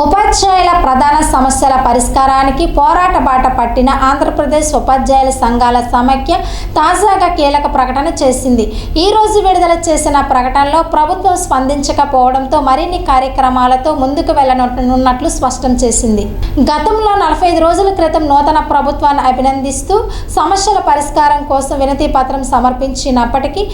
ఉపాధ్యాయుల ప్రధాన సమస్యల పరిష్కారానికి పోరాట బాట పట్టిన ఆంధ్రప్రదేశ్ ఉపాధ్యాయుల సంఘాల సమైక్య తాజాగా కీలక ప్రకటన చేసింది. ఈ రోజు విడుదల చేసిన ప్రకటనలో ప్రభుత్వం స్పందించకపోవడంతో మరిన్ని కార్యక్రమాలతో ముందుకు వెళ్ళనున్నట్లు స్పష్టం చేసింది. గతంలో నలభై ఐదు రోజుల క్రితం నూతన ప్రభుత్వాన్ని అభినందిస్తూ సమస్యల పరిష్కారం కోసం వినతి పత్రం సమర్పించినప్పటికీ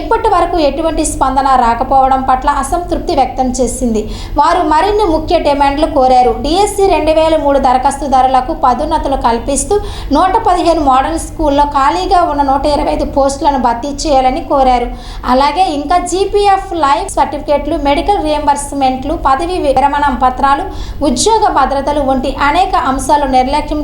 ఇప్పటి వరకు ఎటువంటి స్పందన రాకపోవడం పట్ల అసంతృప్తి వ్యక్తం చేసింది. వారు మరిన్ని ముఖ్య డిమాండ్ అధికారులు కోరారు. డిఎస్సి రెండు వేల మూడు దరఖాస్తుదారులకు పదోన్నతులు కల్పిస్తూ నూట పదిహేను మోడల్ స్కూల్లో ఖాళీగా ఉన్న నూట ఇరవై ఐదు పోస్టులను భర్తీ చేయాలని కోరారు. అలాగే ఇంకా జీపీఎఫ్ లైఫ్ సర్టిఫికేట్లు మెడికల్ రియంబర్స్మెంట్లు పదవి విరమణ పత్రాలు ఉద్యోగ భద్రతలు వంటి అనేక అంశాలు నిర్లక్ష్యం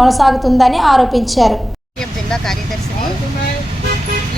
కొనసాగుతుందని ఆరోపించారు. జిల్లా కార్యదర్శిని?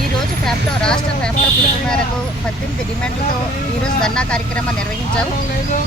ఈరోజు ఫ్యాప్లో రాష్ట్ర ఫ్యాప్లో పిలుపు మేరకు పద్దెనిమిది డిమాండ్లతో ఈరోజు ధర్నా కార్యక్రమం నిర్వహించాం.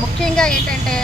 ముఖ్యంగా ఏంటంటే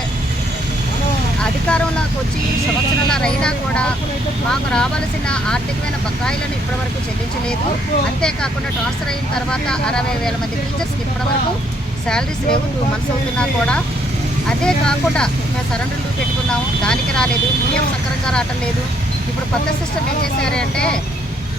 అధికారంలోకి వచ్చి సంవత్సరాల కూడా మాకు రావాల్సిన ఆర్థికమైన బకాయిలను ఇప్పటివరకు చెల్లించలేదు. అంతేకాకుండా ట్రాన్స్ఫర్ అయిన తర్వాత అరవై వేల మంది టీచర్స్కి ఇప్పటివరకు శాలరీస్ లేవు టూ మంత్స్ అవుతున్నా కూడా. అదే కాకుండా మేము సరెండర్లు పెట్టుకున్నాము. దానికి రాలేదు. పిఎం సక్రంగా రావటం లేదు. ఇప్పుడు కొత్త సిస్టమ్ ఏం చేశారంటే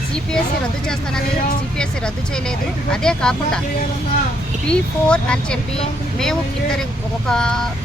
సిపిఎస్సి రద్దు చేస్తానని సిపిఎస్సి రద్దు చేయలేదు. అదే కాకుండా పీ ఫోర్ అని చెప్పి మేము ఇద్దరు ఒక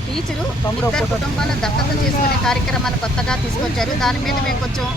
టీచరు ఇద్దరు కుటుంబాలను దత్తత చేసుకునే కార్యక్రమాన్ని కొత్తగా తీసుకొచ్చారు. దాని మీద మేము కొంచెం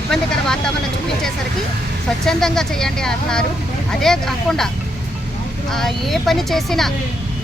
ఇబ్బందికర వాతావరణం చూపించేసరికి స్వచ్ఛందంగా చేయండి అంటున్నారు అదే కాకుండా ఏ పని చేసినా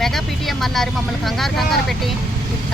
మెగా పీటీఎం అన్నారు మమ్మల్ని కంగారు కంగారు పెట్టి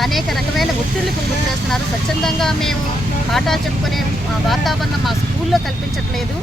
అనేక రకమైన ఒత్తిళ్ళకు గురి చేస్తున్నారు. స్వచ్ఛందంగా మేము పాఠాలు చెప్పుకునే వాతావరణం మా స్కూల్లో కల్పించట్లేదు.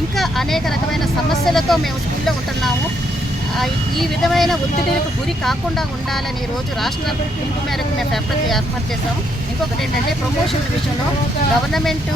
ఇంకా అనేక రకమైన సమస్యలతో మేము స్కూల్లో ఉంటున్నాము. ఈ విధమైన ఒత్తిడిలకు గురి కాకుండా ఉండాలని రోజు రాష్ట్ర పిలుపు మేరకు మేము పేపర్ ఏర్పాటు చేసాము ఇంకొకటి ఏంటంటే ప్రమోషన్ విషయంలో గవర్నమెంట్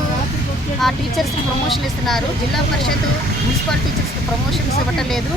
ఆ టీచర్స్కి ప్రమోషన్ ఇస్తున్నారు. జిల్లా పరిషత్ మున్సిపల్ టీచర్స్కి ప్రమోషన్స్ ఇవ్వటం లేదు.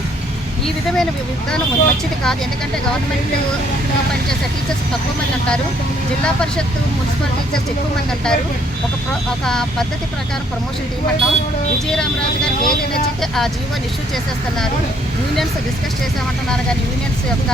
ఈ విధమైన విధానం మంచిది కాదు. ఎందుకంటే గవర్నమెంట్ పనిచేసే టీచర్స్ తక్కువ మంది అంటారు. జిల్లా పరిషత్ మున్సిపల్ టీచర్స్ ఎక్కువ మంది అంటారు. ఒక ప్ర- ఒక పద్ధతి ప్రకారం ప్రమోషన్ తీయమంటాం. విజయరామరాజు గారు ఏది నచ్చితే ఆ జీవోని ఇష్యూ చేసేస్తున్నారు. యూనియన్స్ డిస్కస్ చేసామంటున్నారు. కానీ యూనియన్స్ యొక్క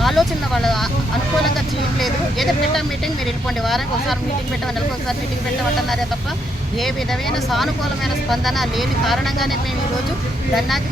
ఆలోచన వాళ్ళ అనుకూలంగా చేయట్లేదు. ఏదో పెట్టాం మీటింగ్ మీరు వెళ్ళిపోండి. వారానికి ఒకసారి మీటింగ్ పెట్టామని నెలకు ఒకసారి మీటింగ్ పెట్టమంటున్నారే తప్ప ఏ విధమైన సానుకూలమైన స్పందన లేని కారణంగానే మేము ఈరోజు ధర్నాకి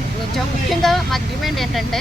ముఖ్యంగా మా డిమాండ్ ఏంటంటే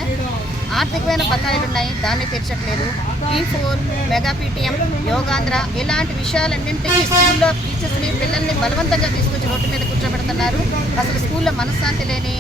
ఆర్థికమైన బకాయిలు ఉన్నాయి దాన్ని తీర్చట్లేదు. P four mega PTM Yogandhra ఇలాంటి విషయాలన్నింటినీ స్కూల్లో టీచర్స్ని పిల్లల్ని బలవంతంగా తీసుకొచ్చి రోడ్డు మీద కూర్చోబెడుతున్నారు. అసలు స్కూల్లో మనశ్శాంతి లేని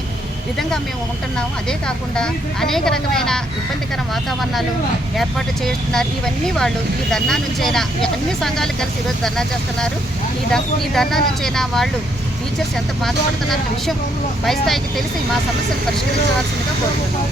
విధంగా మేము ఉంటున్నాము. అదే కాకుండా అనేక రకమైన ఇబ్బందికర వాతావరణాలు ఏర్పాటు చేస్తున్నారు. ఇవన్నీ వాళ్ళు ఈ ధర్నా నుంచైనా అన్ని సంఘాలు కలిసి ఈరోజు ధర్నా చేస్తున్నారు. ఈ ఈ ధర్నా నుంచైనా వాళ్ళు టీచర్స్ ఎంత బాధపడుతున్నారన్న విషయం పైస్థాయికి తెలిసి మా సమస్యలు పరిష్కరించవలసిందిగా కోరుతున్నాం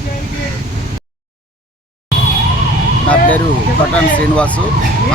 నా పేరు పట్టాన్ శ్రీనివాసు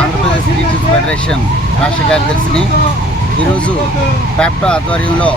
ఆంధ్రప్రదేశ్ టీచర్స్ ఫెడరేషన్ రాష్ట్ర కార్యదర్శిని. ఈరోజు ప్యాప్టో ఆధ్వర్యంలో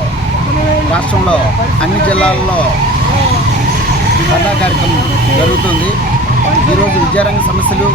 రాష్ట్రంలో అన్ని జిల్లాల్లో ధర్నా కార్యక్రమం జరుగుతుంది. ఈరోజు విద్యారంగ సమస్యలు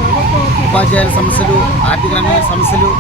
ఉపాధ్యాయుల సమస్యలు ఆర్థిక రంగ సమస్యలు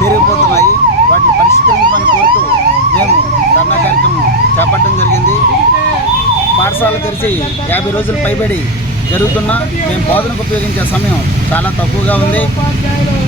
పెరిగిపోతున్నాయి వాటిని పరిష్కరించమని కోరుతూ మేము ధర్నా కార్యక్రమం చేపట్టడం జరిగింది. పాఠశాల తెరిచి యాభై రోజులు పైబడి జరుగుతున్నా మేము బోధనకు ఉపయోగించే సమయం చాలా తక్కువగా ఉంది.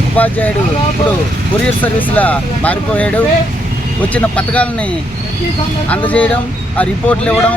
ఉపాధ్యాయుడు ఇప్పుడు కొరియర్ సర్వీసులా మారిపోయాడు. వచ్చిన పథకాలని అందజేయడం ఆ రిపోర్ట్లు ఇవ్వడం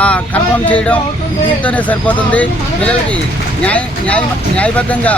ఆ కన్ఫర్మ్ చేయడం దీంతోనే సరిపోతుంది. పిల్లలకి న్యాయ న్యాయ న్యాయబద్ధంగా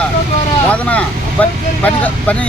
బోధన పని పని పని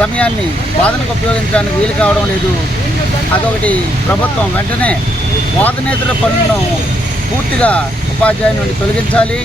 సమయాన్ని బోధనకు ఉపయోగించడానికి వీలు కావడం లేదు. అదొకటి ప్రభుత్వం వెంటనే వాదనేతల పనులను పూర్తిగా ఉపాధ్యాయుని నుండి తొలగించాలి.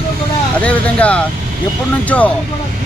అదేవిధంగా ఎప్పటి నుంచో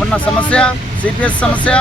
ఉన్న సమస్య సిపిఎస్ సమస్య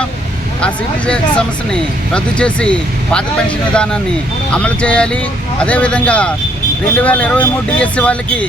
ఆ సిపిఎస్ సమస్యని రద్దు చేసి పాత పెన్షన్ విధానాన్ని అమలు చేయాలి. అదేవిధంగా రెండు వేల ఇరవై మూడు డిఎస్సి వాళ్ళకి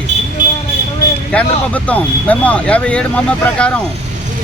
కేంద్ర ప్రభుత్వం మేము యాభై ఏడు మమ్మ ప్రకారం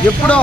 ఎప్పుడో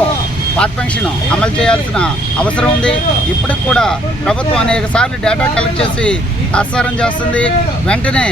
పాత పెన్షన్ అమలు చేయాల్సిన అవసరం ఉంది. ఇప్పటికి కూడా ప్రభుత్వం అనేక సార్లు డేటా కలెక్ట్ చేసి ప్రసారం చేస్తుంది. వెంటనే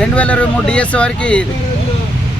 రెండు వేల ఇరవై మూడు డిఎస్సి వారికి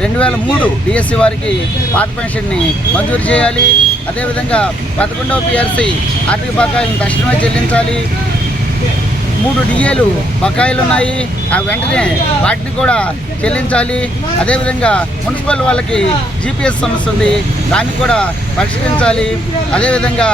రెండు వేల మూడు డిఎస్సి వారికి పాత పెన్షన్ని మంజూరు చేయాలి. అదేవిధంగా పదకొండవ పిఆర్సీ ఆర్థిక బకాయిని తక్షణమే చెల్లించాలి. మూడు డిఏలు బకాయిలు ఉన్నాయి. ఆ వెంటనే వాటిని కూడా చెల్లించాలి. అదేవిధంగా మున్సిపల్ వాళ్ళకి జీపీఎస్ సమస్య ఉంది. దాన్ని కూడా పరిష్కరించాలి. అదేవిధంగా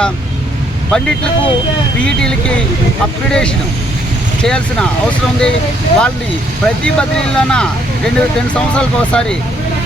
పండిట్లకు పీఈటీలకి అప్గ్రేడేషన్ చేయాల్సిన అవసరం ఉంది. వాళ్ళని ప్రతి బదిలీలోన రెండు రెండు సంవత్సరాలకు ఒకసారి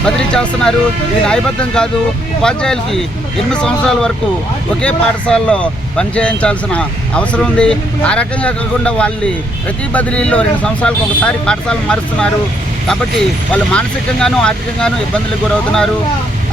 బదిలీ చేస్తున్నారు. ఇది న్యాయబద్ధం కాదు. ఉపాధ్యాయులకి ఎనిమిది సంవత్సరాల వరకు ఒకే పాఠశాలలో పనిచేయించాల్సిన అవసరం ఉంది. ఆ రకంగా కాకుండా వాళ్ళని ప్రతి బదిలీలో రెండు సంవత్సరాలకు ఒకసారి పాఠశాలను మారుస్తున్నారు. కాబట్టి వాళ్ళు మానసికంగానూ ఆర్థికంగానూ ఇబ్బందులకు గురవుతున్నారు.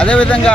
అదేవిధంగా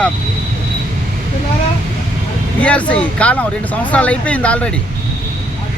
పిఆర్సీ కాలం రెండు సంవత్సరాలు అయిపోయింది ఆల్రెడీ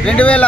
రెండు వేల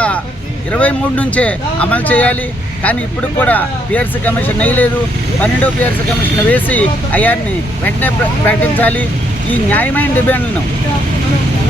ఇరవై మూడు నుంచే అమలు చేయాలి. కానీ ఇప్పుడు కూడా పిఆర్సీ కమిషన్ వేయలేదు. పన్నెండో పిఆర్సీ కమిషన్ వేసి అయ్యాన్ని వెంటనే ప్ర- ప్రకటించాలి. ఈ న్యాయమైన డిమాండ్లను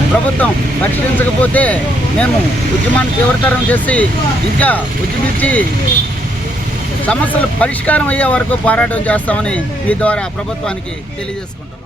ప్రభుత్వం పరిష్కరించకపోతే మేము ఉద్యమాన్ని తీవ్రతరం చేసి ఇంకా ఉద్యమించి సమస్యలు పరిష్కారం అయ్యే వరకు పోరాటం చేస్తామని ఈ ద్వారా ప్రభుత్వానికి తెలియజేసుకుంటున్నాం.